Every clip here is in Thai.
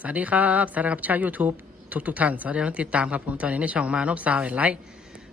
สวัสดีครับสวัสดีครับชาว YouTube ทุกทุกๆท่าน สวัสดีที่ติดตามครับผมตอนนี้ในช่องมานบซาวเอ็ดไลท์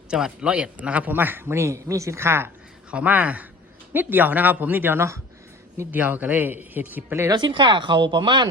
จังหวัดร้อยเอ็ดนะครับผมอะมื่อนี้มีสินค้าเขามานิดเดียวนะครับ ผมนิดเดียวเนาะนิดเดียวก็เลยเฮ็ดคลิปไปเลยแล้วสินค้าเขาประมาณ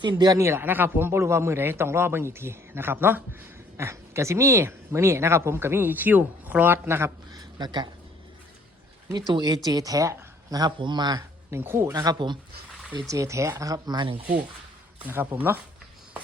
สิ้นเดือนนี่แหละนะครับ ผมบ่รู้ว่ามือใดต้องรอเบิ่งอีกทีนะครับเนาะอะกับสิมีมื่อนี้นะครับ ผมกับมีอีคิวครอสนะครับแล้วก็มีตู้ AJ แท้นะครับ ผมมาหนึ่งคู่นะครับ ผม AJ แท้นะครับมาหนึ่งคู่ นะครับผมเนาะ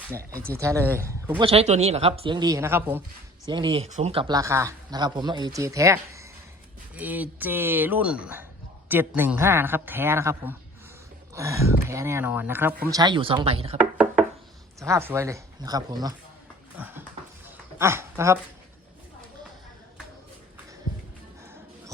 เนี่ย AJ แท้เลย ผมก็ใช้ตัวนี้แหละครับ เสียงดีนะครับผมเสียงดีสมกับราคานะครับผมเนาะ AJ แท้ AJ รุ่น715นะครับ แท้นะครับผมแท้แน่นอนนะครับ ผมใช้อยู่2ใบนะครับ สภาพสวยเลยนะครับ ผมเนาะอะนะครับ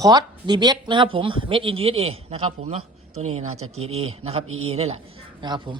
คอร์สดีเบกนะครับผม made in USA นะครับผมเนาะตัวนี้น่าจะเกรด A นะครับ AA เลยแหละนะครับผม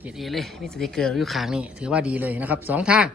เกรด A เลยนี่สติกเกอร์อยู่ข้างนี่ถือว่าดีเลยนะครับสองทาง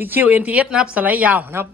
EQ NTS นะครับสไลด์ยาวนะครับ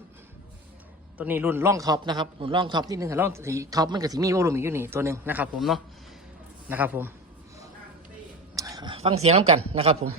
ตัวนี้รุ่นล่องท็อปนะครับรุ่นล่องท็อปนิดนึงแต่ล่องสีท็อปมันก็สีมีวอลุ่มอีกอยู่นี่ตัวหนึ่งนะครับผมเนาะนะครับผม ฟังเสียงน้ำกันนะครับผม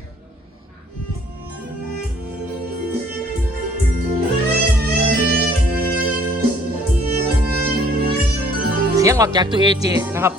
เสียงออกจากตัว AJ นะครับ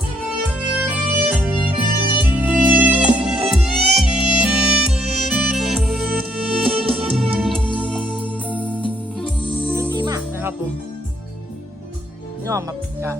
ยอมแบบกะ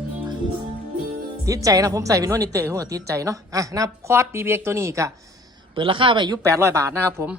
ติดใจนะผมใส่เป็นโนนิเตอร์ผมก็ติดใจเนาะอะนะคอร์สดีเบกตัวนี้กะเปิดราคาไปอยู่800บาทนะครับผม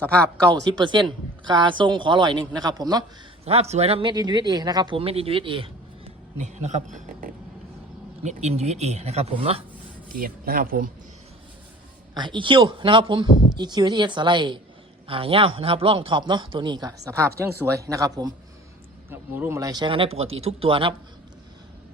สภาพเก่า10%ค่าทรงขอร่อยหนึ่งนะครับผมเนาะสภาพสวยนะเม็ดอินยูเอสนะครับผมเม็ดอินยูเอสนี่นะครับ Made in USA นะครับผมเนาะเกียรตินะครับผมอะ EQ นะครับผม EQ ที่เอสไลด์อ่าเงาวนะครับร่องท็อปเนาะตัวนี้ก็สภาพยังสวยนะครับผมบูรูมอะไรใช้งานได้ปกติทุกตัวนะครับ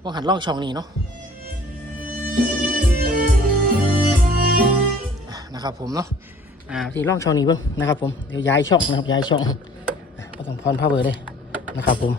ต้องหันร่องช่องนี้เนาะนะครับผมเนาะอ่าที่ร่องช่องนี้เบ้างนะครับผมเดี๋ยวย้ายช่องนะครับย้ายช่องก็ต้องพรพาเวอร์เลยนะครับผม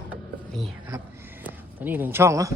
นี่นะครับตัวนี้หนึ่งช่องเนาะ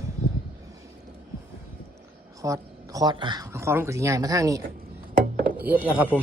คอร์ดคอร์ดอะคอร์ดลงกับสีใหญ่มาทางนี้เยอะนะครับผม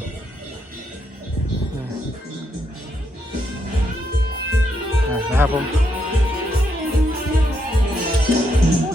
นะครับผม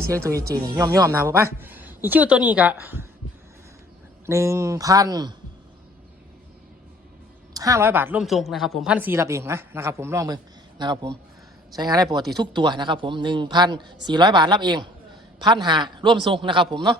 สียงตัวจีนี่ย่อมย่อมนะบผมอะอีคิวตัวนี้กะหนึ่งพันห้าร้อยบาทร่วมจงนะครับ ผมพันสี่รับเองนะนะครับ ผมลองเบิ่งนะครับผมใช้งานได้ปกติทุกตัวนะครับผมหนึ่งพันสี่ร้อยบาทรับเองพันหาร่วมทรงนะครับ ผมเนาะ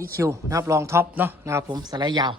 EQ นะครับรองท็อปเนาะนะครับผมสไลด์ยาว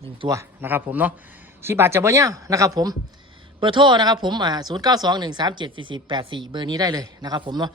หนึ่งตัวนะครับ ผมเนาะชีบาทจะเบ่ยาวนะครับ ผมเบอร์โทรนะครับผมอ่าศูนย์เก้าสองหนึ่งสามเจ็ดสี่สี่แปดสี่เบอร์นี้ได้เลยนะครับ ผมเนาะ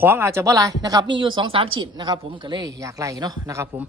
ของอาจจะบ่หลายนะครับ มีอยู่สองสามชิ้นนะครับ ผมก็เลยอยากไล่เนาะนะครับ ผม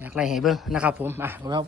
อยากไล่ให้เบิ้งนะครับ ผมอะเรา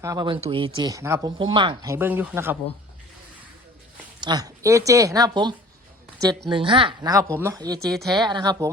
พามาเบิ้งตัว AJ นะครับ ผมผมมั่งให้เบิ้งอยู่นะครับ ผมอะ AJ นะครับผมเจ็ดหนึ่งห้านะครับ ผมเนาะ AJ แท้นะครับ ผม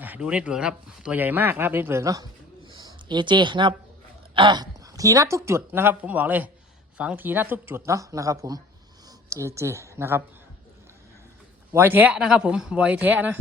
อะดูเน็ตเวิร์กครับ ตัวใหญ่มากนะครับเน็ตเวิร์กเนาะ AJ นะครับอะทีนัดทุกจุดนะครับ ผมบอกเลย ฝังทีนัดทุกจุดเนาะนะครับ ผม AJ นะครับ ไวแท้นะครับ ผมไวแท้นะ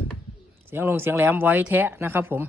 เสียงลงเสียงแหลมไวแท้นะครับ ผม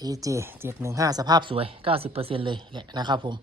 AJ เจ็ดหนึ่งห้าสภาพสวยเก้าสิบเปอร์เซ็นเลยแหละนะครับ ผม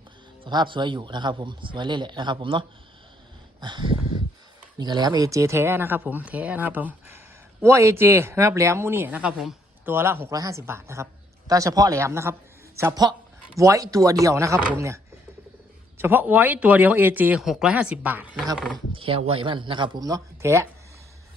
สภาพสวยอยู่นะครับ ผม สวยเลยแหละนะครับ ผมเนาะอะนี่ก็แหลม AJ แท้นะครับผมแท้นะครับผมวัวเอจนะครับแหลมมูนี่นะครับ ผมตัวละ 650 บาทนะครับแต่เฉพาะแหลมนะครับ เฉพาะไว้ตัวเดียวนะครับ ผมเนี่ย เฉพาะไว้ตัวเดียวเอเจ650 บาทนะครับผมแค่ไว้มันนะครับผมเนาะแท้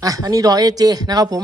อะอันนี้ดอกเอจนะครับผม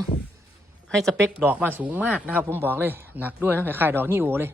ให้สเปคดอกมาสูงมากนะครับ ผมบอกเลยหนักด้วยนะคล้ายๆดอกนี่โอเลย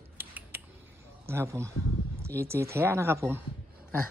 นะครับผมเอจแท้นะครับผมอะ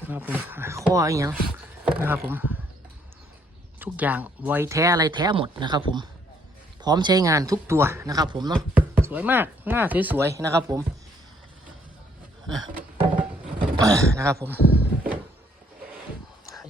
นะครับผมข้ออย่างนะครับผมทุกอย่างไวแท้อะไรแท้หมดนะครับผมพร้อมใช้งานทุกตัวนะครับผมเนาะสวยมากหน้าสวยๆนะครับผม นะครับผม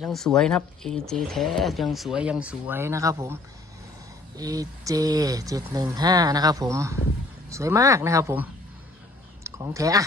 ยังสวยนะครับ AJ แท้ยังสวยยังสวยนะครับผม AJ เจ็ดหนึ่งห้านะครับผม สวยมากนะครับผม ของแท้อะ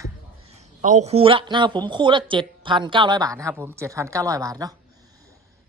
เอาคู่ละนะครับผมคู่ละเจ็ดพันเก้าร้อยบาทนะครับผมเจ็ดพันเก้าร้อยบาทเนาะ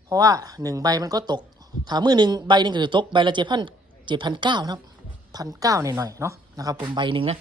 เพราะว่าหนึ่งใบมันก็ตก ถามมือหนึ่งใบหนึ่งก็จะตกใบละเจ็ดพันเจ็ดพันเก้านะครับพันเก้าหน่อยๆเนาะนะครับผมใบหนึ่งนะ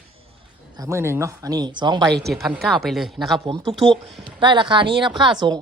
มือหนึ่งเนาะอันนี้สองใบเจ็ดพันเก้าไปเลยนะครับผมทุกๆ ได้ราคานี้นะครับค่าส่ง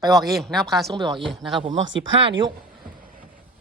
ไปออกเองนะครับค่าส่งไปออกเองนะครับผมเนาะสิบห้านิ้ว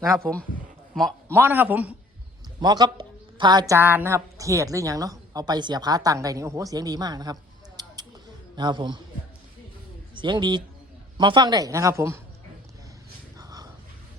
นะครับผมเหมาะเหมาะนะครับผมเหมาะกับพระอาจารย์นะครับเทศหรืออย่างเนาะเอาไปเสียบขาตังได้นี่โอ้โหเสียงดีมากนะครับนะครับผม เสียงดีมาฟังได้นะครับผม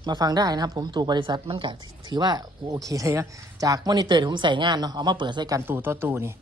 มาฟังได้นะครับ ผมตู่บริษัทมันก็ถือว่าโอเคเลยนะจากมอนิเตอร์ที่ผมใส่งานเนาะเอามาเปิดใส่กันตูตัวตูนี่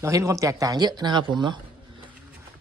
เราเห็นความแตกต่างเยอะนะครับ ผมเนาะ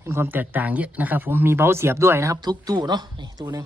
เห็นความแตกต่างเยอะนะครับ ผมมีเบาเสียบด้วยนะครับ ทุกตู้เนาะนี่ตู้หนึ่ง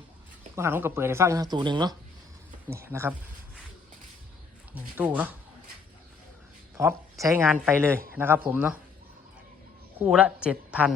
เมื่อหาผมก็เปิดให้ฟังนะตู้หนึ่งเนาะนี่นะครับหนึ่งตู้เนาะพร้อมใช้งานไปเลยนะครับ ผมเนาะคู่ละเจ็ดพัน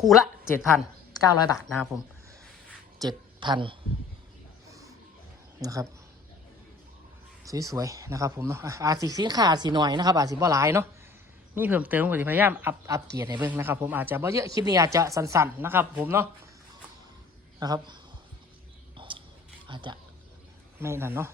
คู่ละเจ็ดพันเก้าร้อยบาทนะครับผมเจ็ดพันนะครับสวยๆนะครับผมเนาะอ่าจสิสินค้าสิหน่อยนะครับอาจสิบ่หลายเนาะ มีเพิ่มเติมก็สิพยายามอัพอัพเกียรติให้เบิ่งนะครับ ผมอาจจะบ่เยอะคลิปนี้อาจจะสั้นๆนะครับ ผมเนาะนะครับ อาจจะไม่นั่นเนาะ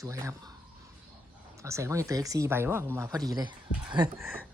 สวยครับ เอาใส่ว่านี่ตัว XC ใบว่าผมมาพอดีเลย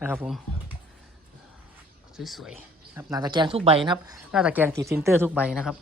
นะครับ ผมสวยๆนะครับหน้าตะแกรงทุกใบนะครับ หน้าตะแกรงติดซินเตอร์ทุกใบนะครับ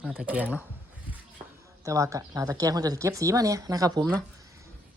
หน้าตะแกรงเนาะแต่ว่ากะหน้าตะแกรงมันจะเก็บสีมาเนี่ยนะครับ ผมเนาะ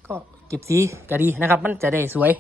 ก็ เก็บสีก็ดีนะครับ มันจะได้สวย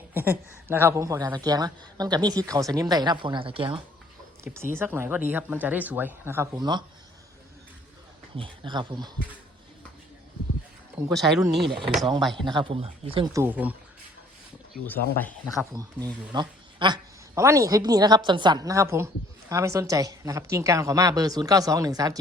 นะครับ ผมพวกหน้าตะแกรงนะมันก็มีสีเขาสนิมได้นะครับพวกหน้าตะแกรงเนะเก็บสีสักหน่อยก็ดีครับ มันจะได้สวยนะครับ ผมเนาะนี่นะครับ ผม ผมก็ใช้รุ่นนี้แหละอยู่สองใบนะครับ ผมอยู่เครื่องตู้ผม อยู่สองใบนะครับ ผมนี่อยู่เนาะอะประมาณนี้คลิปนี้นะครับสั้นๆนะครับ ผมถ้าไม่สนใจนะครับกิ้งกลางขอมาเบอร์ 0 9 2 1 3 7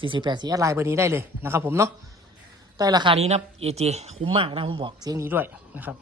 4 8 4แอดไลน์เบอร์นี้ได้เลยนะครับผมเนาะ ได้ราคานี้นะครับเอเจคุ้มมากนะผมบอกเสียงนี้ด้วยนะครับ